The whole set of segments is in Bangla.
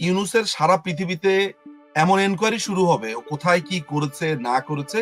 ইউনুসের সারা পৃথিবীতে এমন এনকোয়ারি শুরু হবে কোথায় কি করেছে, না করেছে,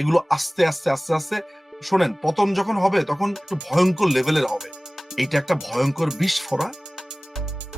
এগুলো আস্তে আস্তে আস্তে আস্তে, শোনেন, পতন যখন হবে, তখন একটু ভয়ঙ্কর লেভেলের হবে। এইটা একটা ভয়ঙ্কর বিস্ফোরা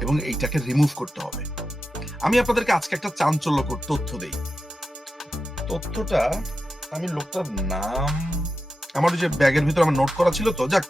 এবং এইটাকে রিমুভ করতে হবে। আমি আপনাদেরকে আজকে একটা চাঞ্চল্যকর তথ্য দেই। তথ্যটা, আমি লোকটার নাম, আমার যে ব্যাগের ভিতর আমার নোট করা ছিল তো, যাক,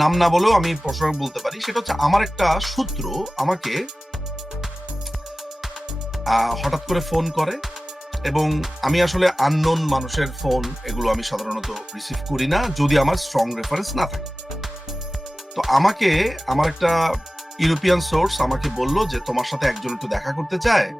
নাম না বলেও আমি প্রশ্ন বলতে পারি। সেটা হচ্ছে, আমার একটা সূত্র আমাকে হঠাৎ করে ফোন করে এবং আমি আসলে আননোন মানুষের ফোন এগুলো আমি সাধারণত রিসিভ করি না যদি আমার স্ট্রং রেফারেন্স না থাকে। তো আমাকে, আমার একটা ইউরোপিয়ান সোর্স আমাকে বলল যে তোমার সাথে একজন একটু দেখা করতে চায়।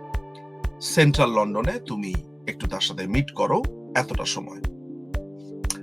সেন্ট্রাল লন্ডনে তুমি একটু তার সাথে মিট করো এতটা সময়।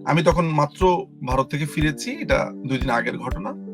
আমি তখন মাত্র ভারত থেকে ফিরেছি, এটা দুই দিন আগের ঘটনা।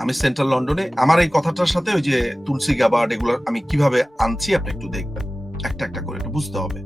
আমি সেন্ট্রাল লন্ডনে, আমার এই কথাটার সাথে ওই যে তুলসী গাবার্ড এগুলো আমি কীভাবে আনছি আপনি একটু দেখবেন। একটা একটা করে একটু বুঝতে হবে।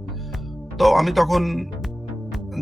তো আমি তখন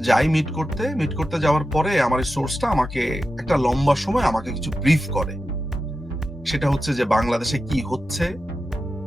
যাই মিট করতে মিট করতে যাওয়ার পরে আমার এই সোর্সটা আমাকে একটা লম্বা সময় আমাকে কিছু ব্রিফ করে। সেটা হচ্ছে যে বাংলাদেশে কি হচ্ছে,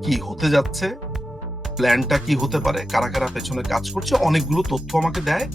কি হতে যাচ্ছে প্ল্যানটা কি হতে পারে, কারা কারা পেছনে কাজ করছে, অনেকগুলো তথ্য আমাকে দেয়।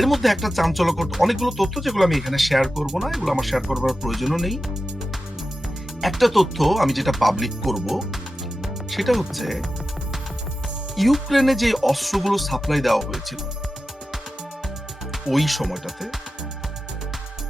এর মধ্যে একটা চাঞ্চল্যকর অনেকগুলো তথ্য যেগুলো আমি এখানে শেয়ার করব না, এগুলো আমার শেয়ার করবার প্রয়োজনও নেই। একটা তথ্য আমি যেটা পাবলিক করব, সেটা হচ্ছে ইউক্রেনে যে অস্ত্রগুলো সাপ্লাই দেওয়া হয়েছিল, ওই সময়টাতে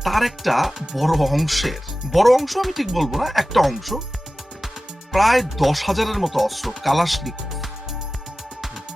তার একটা বড় অংশের, বড় অংশ আমি ঠিক বলব না, একটা অংশ প্রায় দশ হাজারের মতো অস্ত্র, কালাশনিকভ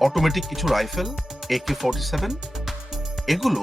অটোমেটিক কিছু রাইফেল একে ফর্টি সেভেন এগুলো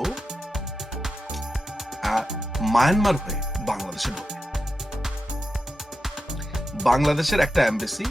মায়ানমার হয়ে বাংলাদেশে ঢোকে। বাংলাদেশের একটা এমবেসি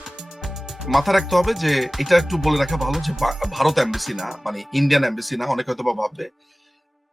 মাথা রাখতে হবে যে, এটা একটু বলে রাখা ভালো যে ভারত এমবেসি না মানে ইন্ডিয়ান এমবেসি না, অনেকে হয়তো বা ভাববে।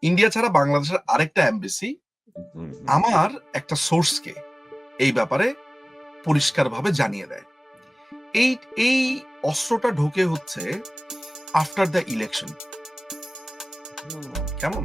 ইন্ডিয়া ছাড়া বাংলাদেশের আরেকটা এমবেসি আমার একটা সোর্সকে এই ব্যাপারে পরিষ্কারভাবে জানিয়ে দেয়। এই এই অস্ত্রটা ঢোকে হচ্ছে আফটার দ্য ইলেকশন কেমন?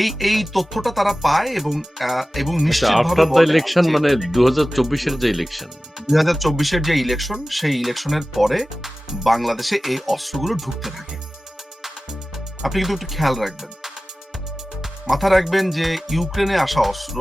এই এই তথ্যটা তারা পায় এবং এবং নিশ্চিতভাবে আফটার ইলেকশন মানে দু হাজার চব্বিশের যে ইলেকশন দুই হাজার চব্বিশের যে ইলেকশন সেই ইলেকশনের পরে বাংলাদেশে এই অস্ত্রগুলো ঢুকতে থাকে। আপনি কিন্তু একটু খেয়াল রাখবেন। মাথা রাখবেন যে ইউক্রেনে আসা অস্ত্র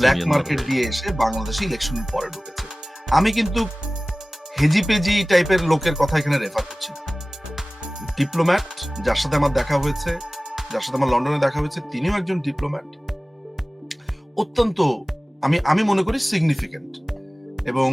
ব্ল্যাক মার্কেট দিয়ে এসে বাংলাদেশে ইলেকশনের পরে ঢুকেছে। আমি কিন্তু হেজি পেজি টাইপের লোকের কথা এখানে রেফার করছি না। ডিপ্লোম্যাট যার সাথে আমার দেখা হয়েছে, যার সাথে আমার লন্ডনে দেখা হয়েছে, তিনিও একজন ডিপ্লোম্যাট অত্যন্ত আমি আমি মনে করি সিগনিফিকেন্ট এবং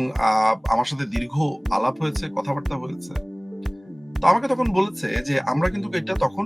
আমার সাথে দীর্ঘ আলাপ হয়েছে, কথাবার্তা হয়েছে। তো আমাকে তখন বলেছে যে, আমরা কিন্তু এটা তখন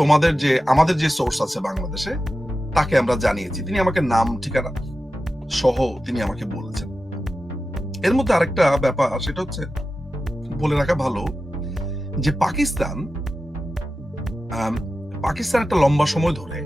তোমাদের যে, আমাদের যে সোর্স আছে বাংলাদেশে, তাকে আমরা জানিয়েছি। তিনি আমাকে নাম, ঠিকানা সহ তিনি আমাকে বলেছেন। এর মধ্যে আরেকটা ব্যাপার, সেটা হচ্ছে, বলে রাখা ভালো যে পাকিস্তান পাকিস্তান একটা লম্বা সময় ধরে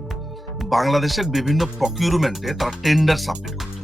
বাংলাদেশের বিভিন্ন প্রকিউরমেন্টে তারা টেন্ডার সাবমিট করত।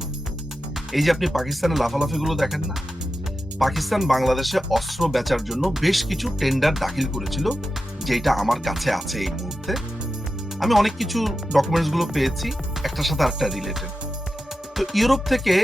এই যে আপনি পাকিস্তানের লাফালাফি গুলো দেখেন না, পাকিস্তান বাংলাদেশে অস্ত্র বেচার জন্য বেশ কিছু টেন্ডার দাখিল করেছিল যেটা আমার কাছে আছে এই মুহূর্তে। আমি অনেক কিছু ডকুমেন্টসগুলো পেয়েছি, একটার সাথে আরেকটা রিলেটেড তো ইউরোপ থেকে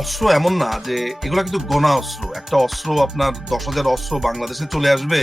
অস্ত্র এমন না যে এগুলো কিন্তু গোনা অস্ত্র। একটা অস্ত্র আপনার দশ হাজার অস্ত্র বাংলাদেশে চলে আসবে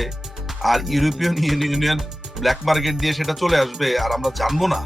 আর ইউরোপিয়ান ইউনিয়ন ব্ল্যাক মার্কেট দিয়ে সেটা চলে আসবে আর আমরা জানব না।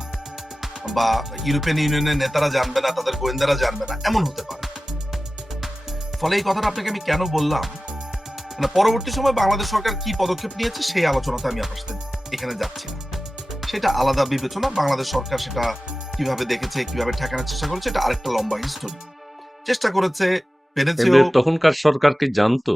বা ইউরোপিয়ান ইউনিয়নের নেতারা জানবে না, তাদের গোয়েন্দারা জানবে না, এমন হতে পারে। ফলে এই কথাটা আপনাকে আমি কেন বললাম? মানে পরবর্তী সময় বাংলাদেশ সরকার কি পদক্ষেপ নিয়েছে সেই আলোচনাতে আমি আপনার সাথে এখানে যাচ্ছি না। সেটা আলাদা বিবেচনা, বাংলাদেশ সরকার সেটা কীভাবে দেখেছে, কীভাবে ঠেকানোর চেষ্টা করেছে, এটা আরেকটা লম্বা হিস্টোরি চেষ্টা করেছে তখনকার সরকার কি জানতো?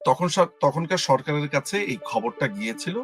তখন তখনকার সরকারের কাছে এই খবরটা গিয়েছিল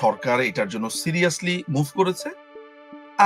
সরকার এটার জন্য সিরিয়াসলি মুভ করেছে।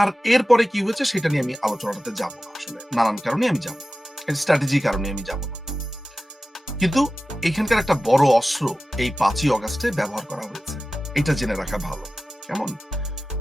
আর এরপরে কি হয়েছে সেটা নিয়ে আমি আলোচনাটাতে যাব না আসলে। নানান কারণে আমি যাব স্ট্র্যাটেজি কারণে আমি যাব না। কিন্তু এখানকার একটা বড় অস্ত্র এই পাঁচই অগাস্টে ব্যবহার করা হয়েছে। এটা জেনে রাখা ভালো। কেমন?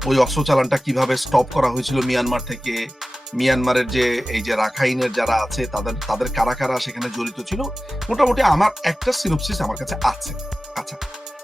ওই অস্ত্র চালানটা কীভাবে স্টপ করা হয়েছিল মিয়ানমার থেকে? মিয়ানমারের যে এই যে রাখাইনের যারা আছে তাদের তাদের কারা কারা সেখানে জড়িত ছিল? মোটামুটি আমার একটা সিনোপসিস আমার কাছে আছে। আচ্ছা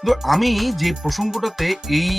তো আমি যে প্রসঙ্গটাতে এই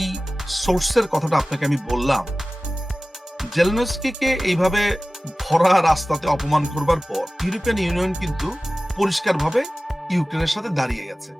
সোর্সের কথাটা আপনাকে আমি বললাম জেলনস্কিকে এইভাবে ভরা রাস্তাতে অপমান করবার পর ইউরোপিয়ান ইউনিয়ন কিন্তু পরিষ্কারভাবে ইউক্রেনের সাথে দাঁড়িয়ে গেছে।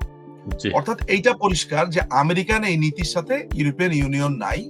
অর্থাৎ এইটা পরিষ্কার যে আমেরিকান এই নীতির সাথে ইউরোপিয়ান ইউনিয়ন নাই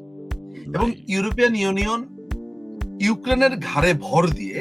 এবং ইউরোপিয়ান ইউনিয়ন ইউক্রেনের ঘাড়ে ভর দিয়ে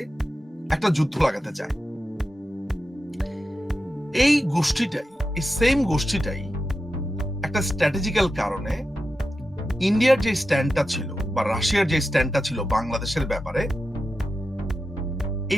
একটা যুদ্ধ লাগাতে চায়। এই গোষ্ঠীটাই, এই সেম গোষ্ঠীটাই একটা স্ট্র্যাটেজিক্যাল কারণে ইন্ডিয়ার যে স্ট্যান্ডটা ছিল বা রাশিয়ার যে স্ট্যান্ডটা ছিল বাংলাদেশের ব্যাপারে,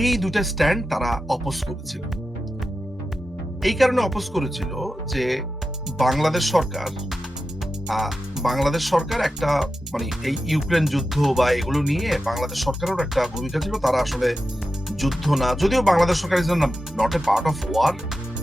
এই দুটা স্ট্যান্ড তারা অপোজ করেছিল। এই কারণে অপোজ করেছিল যে বাংলাদেশ সরকার বাংলাদেশ সরকার একটা মানে এই ইউক্রেন যুদ্ধ বা এগুলো নিয়ে বাংলাদেশ সরকারের একটা ভূমিকা ছিল। তারা আসলে যুদ্ধ না, যদিও বাংলাদেশ সরকার is not a part of war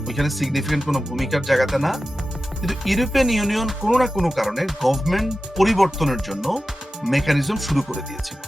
ওইখানে সিগনিফিকেন্ট কোনো ভূমিকার জায়গাতে না। কিন্তু ইউরোপিয়ান ইউনিয়ন কোনো না কোনো কারণে গভর্নমেন্ট পরিবর্তনের জন্য মেকানিজম শুরু করে দিয়েছিল।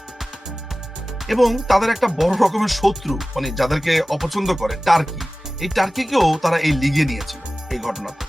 এবং তাদের একটা বড় রকমের শত্রু মানে যাদেরকে অপছন্দ করে টার্কি এই টার্কিকেও তারা এই লিগে নিয়েছিল, এই ঘটনাতে।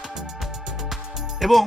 এবং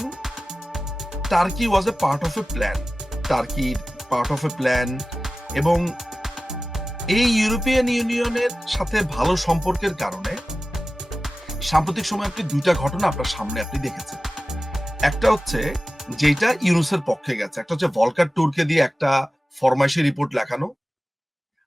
Turkey was a part of a plan Turkey part of a plan এবং এই ইউরোপিয়ান ইউনিয়নের সাথে ভালো সম্পর্কের কারণে সাম্প্রতিক সময় আপনি দুইটা ঘটনা আপনার সামনে আপনি দেখেছেন। একটা হচ্ছে যেটা ইউনুসের পক্ষে গেছে একটা হচ্ছে ভলকার ট্যুরকে দিয়ে একটা ফরমাইশি রিপোর্ট লেখানো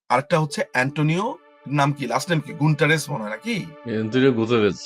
আরেকটা হচ্ছে অ্যান্টোনিও নাম কি লাস্ট নেম কি গুন্টারেস মনে হয় নাকি? Antonio Guterres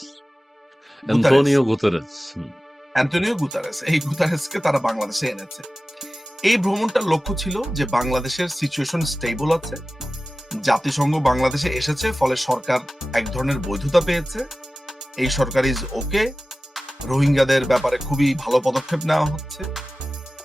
Antonio Guterres Antonio Guterres. এই গুতারেসকে তারা বাংলাদেশে এনেছে। এই ভ্রমণটার লক্ষ্য ছিল যে বাংলাদেশের সিচুয়েশন স্টেবল আছে, জাতিসংঘ বাংলাদেশে এসেছে, ফলে সরকার এক ধরনের বৈধতা পেয়েছে। এই সরকার ইজ ওকে রোহিঙ্গাদের ব্যাপারে খুবই ভালো পদক্ষেপ নেওয়া হচ্ছে।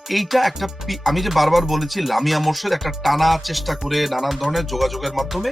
এইটা একটা আমি যে বারবার বলেছি, লামিয়া মোর্শেদ একটা টানা চেষ্টা করে নানান ধরনের যোগাযোগের মাধ্যমে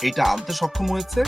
এইটা আনতে সক্ষম হয়েছে।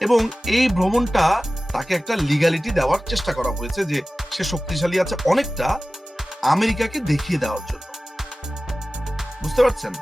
এবং এই ভ্রমণটা তাকে একটা লিগালিটি দেওয়ার চেষ্টা করা হয়েছে যে সে শক্তিশালী আছে অনেকটা আমেরিকাকে দেখিয়ে দেওয়ার জন্য। বুঝতে পারছেন।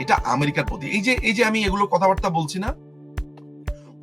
এটা আমেরিকার প্রতি। এই যে এই যে আমি এগুলো কথাবার্তা বলছি না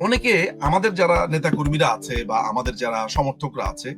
অনেকে আমাদের যারা নেতাকর্মীরা আছে বা আমাদের যারা সমর্থকরা আছে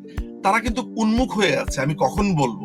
তারা কিন্তু উন্মুখ হয়ে আছে। আমি কখন বলব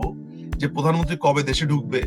যে প্রধানমন্ত্রী কবে দেশে ঢুকবে?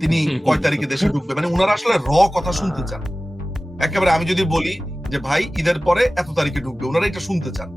তিনি কয় তারিখে দেশে ঢুকবে? মানে ওনারা আসলে র কথা শুনতে চান। একেবারে আমি যদি বলি যে ভাই ঈদের পরে এত তারিখে ঢুকবে। ওনারা এটা শুনতে চান।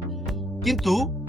কিন্তু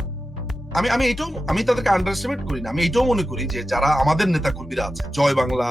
আমি আমি এটাও আমি তাদেরকে আন্ডারস্টিমেট করি না। আমি এটাও মনে করি যে যারা আমাদের নেতাকর্মীরা আছে জয় বাংলা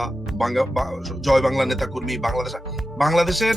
জয় বাংলা নেতাকর্মী বাংলাদেশ বাংলাদেশের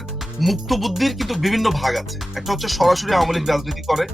মুক্ত বুদ্ধির কিন্তু বিভিন্ন ভাগ আছে। একটা হচ্ছে সরাসরি আওয়ামী লীগ রাজনীতি করে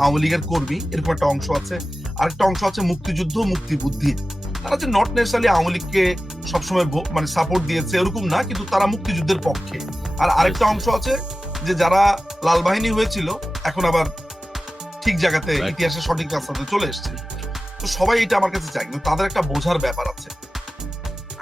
আওয়ামী লীগের কর্মী এরকম একটা অংশ আছে। আরেকটা অংশ আছে মুক্তিযুদ্ধ মুক্তি বুদ্ধির তারা যে নট নেসারালি আওয়ামী লীগকে সবসময় মানে সাপোর্ট দিয়েছে এরকম না কিন্তু তারা মুক্তিযুদ্ধের পক্ষে। আর আরেকটা অংশ আছে যে যারা লাল বাহিনী হয়েছিল এখন আবার ঠিক জায়গাতে. ইতিহাসের সঠিক রাস্তাতে চলে এসছে। তো সবাই এটা আমার কাছে চাই কিন্তু তাদের একটা বোঝার ব্যাপার আছে।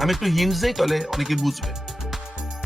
আমি একটু হিন্টস দেই তাহলে অনেকে বুঝবে।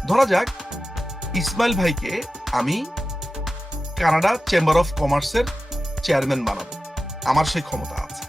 ধরা যাক ইসমাইল ভাইকে আমি কানাডা চেম্বার অফ কমার্সের চেয়ারম্যান বানাবো। আমার সেই ক্ষমতা আছে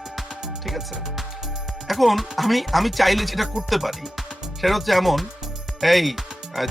ঠিক আছে? এখন আমি আমি চাইলে যেটা করতে পারি সেটা হচ্ছে এমন এই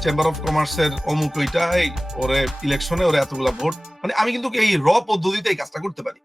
চেম্বার অফ কমার্সের অমুক ওইটা এই ওরে ইলেকশনে ওরে এতগুলা ভোট মানে আমি কিন্তু এই র পদ্ধতিতে এই কাজটা করতে পারি।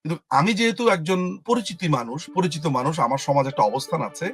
কিন্তু আমি যেহেতু একজন পরিচিত মানুষ পরিচিত মানুষ আমার সমাজে একটা অবস্থান আছে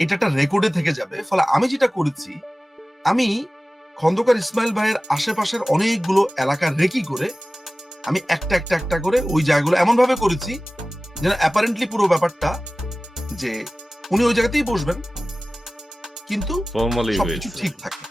এটা একটা রেকর্ডে থেকে যাবে। ফলে আমি যেটা করেছি আমি খন্দকার ইসমাইল ভাইয়ের আশেপাশের অনেকগুলো এলাকা রেকি করে আমি একটা একটা একটা করে ওই জায়গাগুলো এমন ভাবে করেছি যেন অ্যাপারেন্টলি পুরো ব্যাপারটা যে উনি ওই জায়গাতেই বসবেন কিন্তু সবকিছু ঠিক থাকে।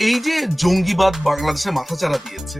এই যে জঙ্গিবাদ বাংলাদেশে মাথাচাড়া দিয়েছে,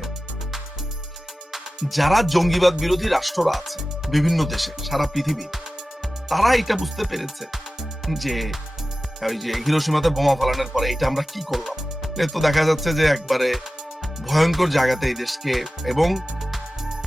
যারা জঙ্গিবাদ বিরোধী রাষ্ট্ররা আছে, বিভিন্ন দেশে, সারা পৃথিবী, তারা এটা বুঝতে পেরেছে যে, ওই যে হিরোসীমাতে বোমা ফালানোর পরে এটা আমরা কি করলাম? তো দেখা যাচ্ছে যে একবারে ভয়ঙ্কর জায়গাতে এই দেশকে এবং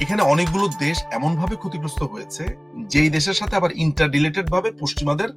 এখানে অনেকগুলো দেশ এমন ভাবে ক্ষতিগ্রস্ত হয়েছে, যেই দেশের সাথে আবার ইন্টার রিলেটেড ভাবে পশ্চিমাদের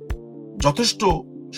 যথেষ্ট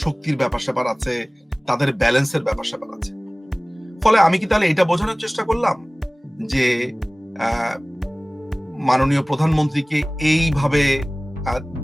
শক্তির ব্যাপার স্যাপার আছে, তাদের ব্যালেন্সের ব্যাপার স্যাপার আছে। ফলে আমি কি তাহলে এটা বোঝানোর চেষ্টা করলাম? যে মাননীয় প্রধানমন্ত্রীকে এইভাবে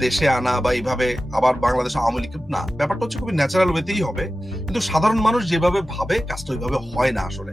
দেশে আনা বা এইভাবে আবার বাংলাদেশ আওয়ামী লীগ না, ব্যাপারটা হচ্ছে খুবই ন্যাচারাল ওয়েতেই হবে। কিন্তু সাধারণ মানুষ যেভাবে ভাবে, কাজটা ওইভাবে হয় না আসলে।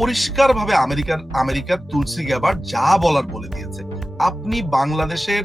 পরিষ্কার ভাবে আমেরিকার আমেরিকার তুলসী গ্যাবার যা বলার বলে দিয়েছে। আপনি বাংলাদেশের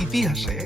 ইতিহাসে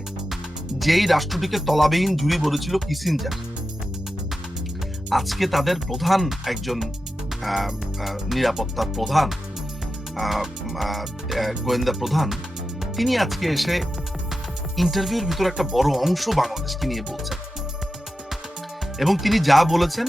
যেই রাষ্ট্রটিকে তলাবিহীন ঝুড়ি বলেছিল কিসিনজার আজকে তাদের প্রধান একজন নিরাপত্তার প্রধান গোয়েন্দা প্রধান, তিনি আজকে এসে ইন্টারভিউর ভিতরে একটা বড় অংশ বাংলাদেশকে নিয়ে বলছেন। এবং তিনি যা বলেছেন,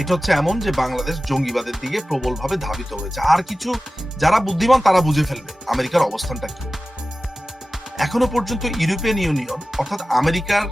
এটা হচ্ছে এমন যে বাংলাদেশ জঙ্গিবাদের দিকে প্রবলভাবে ধাবিত হয়েছে। আর কিছু যারা বুদ্ধিমান, তারা বুঝে ফেলবে আমেরিকার অবস্থানটা কি। এখনও পর্যন্ত ইউরোপিয়ান ইউনিয়ন, অর্থাৎ আমেরিকার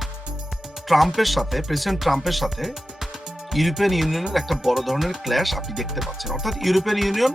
ট্রাম্পের সাথে, প্রেসিডেন্ট ট্রাম্পের সাথে ইউরোপিয়ান ইউনিয়নের একটা বড় ধরনের ক্ল্যাশ আপনি দেখতে পাচ্ছেন। অর্থাৎ ইউরোপিয়ান ইউনিয়ন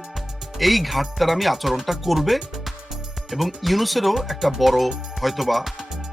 এই ঘাটতারামি আচরণটা করবে এবং ইউনুসেরও একটা বড় হয়তোবা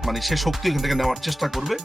মানে সে শক্তি এখান থেকে নেওয়ার চেষ্টা করবে।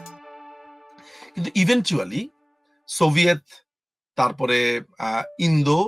কিন্তু ইভেন্চুয়ালি সোভিয়েত তারপরে ইন্দো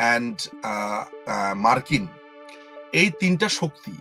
অ্যান্ড মার্কিন এই তিনটা শক্তি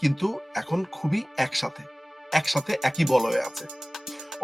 কিন্তু এখন খুবই একসাথে একসাথে একই বলয়ে আছে।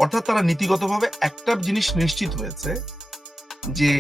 অর্থাৎ তারা নীতিগতভাবে একটা জিনিস নিশ্চিত হয়েছে যে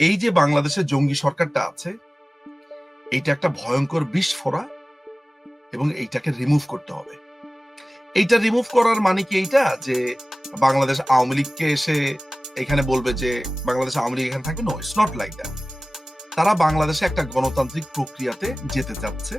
এই যে বাংলাদেশের জঙ্গি সরকারটা আছে, এইটা একটা ভয়ঙ্কর বিস্ফোরা এবং এইটাকে রিমুভ করতে হবে। এইটা রিমুভ করার মানে কি এইটা? যে বাংলাদেশ আওয়ামী লীগকে এসে এখানে বলবে যে বাংলাদেশ আওয়ামী লীগ এখানে থাকবে no it's not like that তারা বাংলাদেশে একটা গণতান্ত্রিক প্রক্রিয়াতে যেতে চাচ্ছে।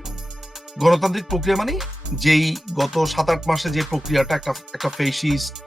গণতান্ত্রিক প্রক্রিয়া মানে যেই গত সাত আট মাসে যে প্রক্রিয়াটা, একটা একটা ফেসিস্ট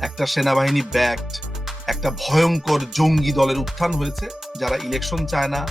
একটা সেনাবাহিনী ব্যাক্ট একটা ভয়ঙ্কর জঙ্গি দলের উত্থান হয়েছে, যারা ইলেকশন চায় না,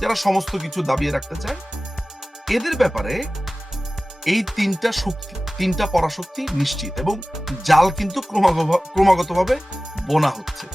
যারা সমস্ত কিছু দাবিয়ে রাখতে চায়, এদের ব্যাপারে এই তিনটা শক্তি, তিনটা পরাশক্তি নিশ্চিত এবং জাল কিন্তু ক্রমাগত- ক্রমাগতভাবে বোনা হচ্ছে।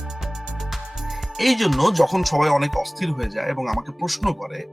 এই জন্য যখন সবাই অনেক অস্থির হয়ে যায় এবং আমাকে প্রশ্ন করে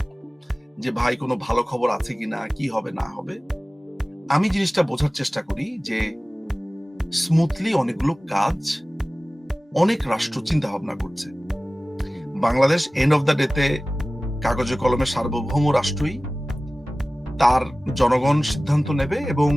যে ভাই, কোনো ভালো খবর আছে কিনা, কি হবে, না হবে? আমি জিনিসটা বোঝার চেষ্টা করি যে স্মুথলি অনেকগুলো কাজ অনেক রাষ্ট্র চিন্তা ভাবনা করছে। বাংলাদেশ এন্ড অফ দ্য ডেতে কাগজে কলমে সার্বভৌম রাষ্ট্রই। তার জনগণ সিদ্ধান্ত নেবে এবং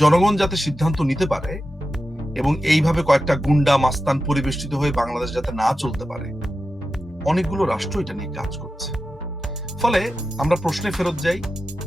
জনগণ যাতে সিদ্ধান্ত নিতে পারে এবং এইভাবে কয়েকটা গুন্ডা মাস্তান পরিবেষ্টিত হয়ে বাংলাদেশ যাতে না চলতে পারে, অনেকগুলো রাষ্ট্র এটা নিয়ে কাজ করছে। ফলে আমরা প্রশ্নে ফেরত যাই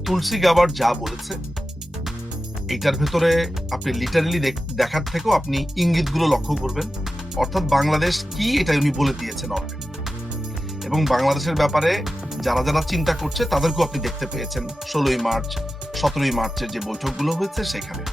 তুলসী গাবার যা বলেছে এইটার ভেতরে আপনি লিটারালি দেখার থেকেও আপনি ইঙ্গিতগুলো লক্ষ্য করবেন অর্থাৎ বাংলাদেশ কি এটা উনি বলে দিয়েছেন অলরেডি এবং বাংলাদেশের ব্যাপারে যারা যারা চিন্তা করছে তাদেরকেও আপনি দেখতে পেয়েছেন ষোলোই মার্চ সতেরোই মার্চের যে বৈঠকগুলো হয়েছে সেখানে।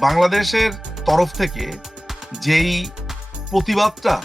বাংলাদেশের তরফ থেকে যেই প্রতিবাদটা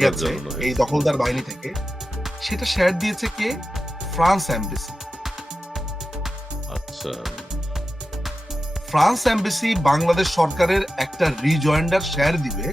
গেছে এই দখলদার বাহিনী থেকে সেটা শেয়ার দিয়েছে কে? ফ্রান্স এমবেসি আচ্ছা। ফ্রান্স এমবেসি বাংলাদেশ সরকারের একটা রিজয়েন্ডার শেয়ার দিবে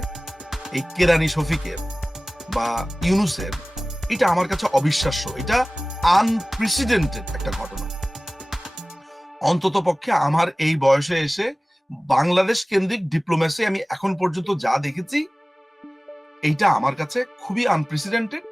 এই কেরানি শফিকের বা ইউনুসের। এটা আমার কাছে অবিশ্বাস্য। এটা আনপ্রেসিডেন্টেড একটা ঘটনা। অন্তত পক্ষে আমার এই বয়সে এসে বাংলাদেশ কেন্দ্রিক ডিপ্লোমেসি আমি এখন পর্যন্ত যা দেখেছি এইটা আমার কাছে খুবই আনপ্রেসিডেন্টেড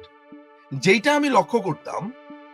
যেইটা আমি লক্ষ্য করতাম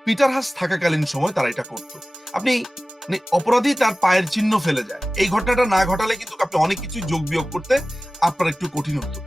পিটার হাস থাকাকালীন সময় তারা এটা করত। আপনি মানে অপরাধী তার পায়ের চিহ্ন ফেলে যায়। এই ঘটনাটা না ঘটালে কিন্তু আপনি অনেক কিছু যোগ বিয়োগ করতে আপনার একটু কঠিন হতো।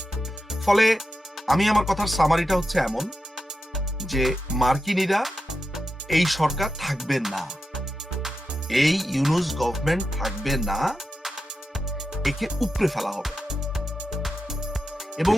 ফলে আমি আমার কথার সামারিটা হচ্ছে এমন যে মার্কিনীরা এই সরকার থাকবে না। এই ইউনুস গভর্নমেন্ট থাকবে না। একে উপড়ে ফেলা হবে। এবং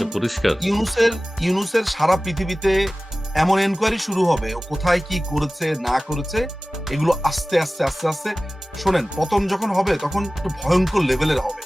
ইউনুসের ইউনুসের সারা পৃথিবীতে এমন এনকোয়ারি শুরু হবে, ও কোথায় কি করেছে, না করেছে, এগুলো আস্তে আস্তে আস্তে আস্তে, শোনেন, পতন যখন হবে, তখন একটু ভয়ঙ্কর লেভেলের হবে।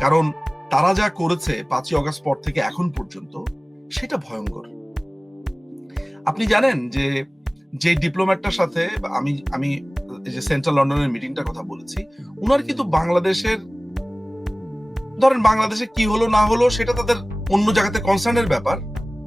কারণ তারা যা করেছে পাঁচই অগাস্ট পর থেকে এখন পর্যন্ত, সেটা ভয়ঙ্কর। আপনি জানেন যে যে ডিপ্লোম্যাটটার সাথে আমি আমি যে সেন্ট্রাল লন্ডনের মিটিংটার কথা বলেছি, উনার কিন্তু বাংলাদেশের, ধরেন বাংলাদেশে কি হলো, না হলো, সেটা তাদের অন্য জায়গাতে কনসার্নের ব্যাপার,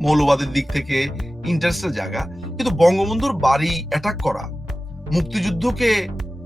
মৌলবাদের দিক থেকে ইন্টারেস্টের জায়গা, কিন্তু বঙ্গবন্ধুর বাড়ি অ্যাটাক করা, মুক্তিযুদ্ধকে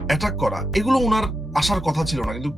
অ্যাটাক করা, এগুলো ওনার আসার কথা ছিল না। কিন্তু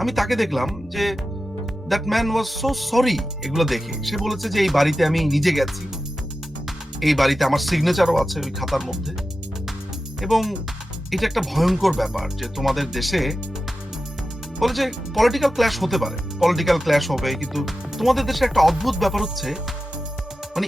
আমি তাকে দেখলাম যে that man was so sorry এগুলো দেখে। সে বলেছে যে এই বাড়িতে আমি নিজে গেছি। এই বাড়িতে আমার সিগনেচারও আছে ওই খাতার মধ্যে। এবং এটা একটা ভয়ঙ্কর ব্যাপার যে তোমাদের দেশে বলে যে পলিটিক্যাল ক্ল্যাশ হতে পারে। পলিটিক্যাল ক্ল্যাশ হবে, কিন্তু তোমাদের দেশে একটা অদ্ভুত ব্যাপার হচ্ছে মানে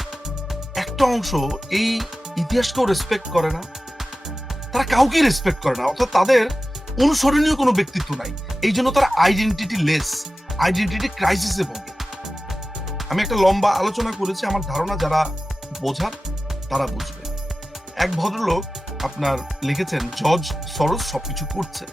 একটা অংশ এই ইতিহাসকেও রেসপেক্ট করে না। তারা কাউকে রেসপেক্ট করে না অর্থাৎ তাদের অনুসরণীয় কোনো ব্যক্তিত্ব নাই। এই জন্য তারা আইডেন্টিটি লেস আইডেন্টিটি ক্রাইসিসে ভোগে। আমি একটা লম্বা আলোচনা করেছি আমার ধারণা যারা বোঝার তারা বুঝবে। এক ভদ্রলোক আপনার লিখেছেন জর্জ সরোজ সবকিছু করছে।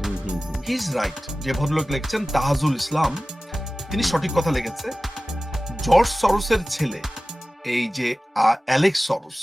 হুম, হুম, হুম। হি ইজ রাইট যে ভদ্রলোক লিখছেন তাহাজুল ইসলাম তিনি সঠিক কথা লিখেছে জর্জ সরোসের ছেলে। এই যে অ্যালেক্স সরোস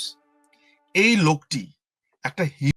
এই লোকটি একটা